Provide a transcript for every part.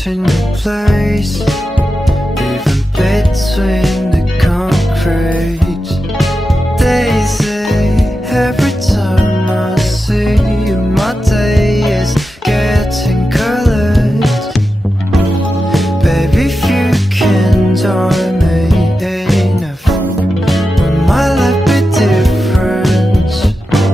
certain place.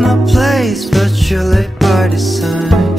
my place, but you're late by design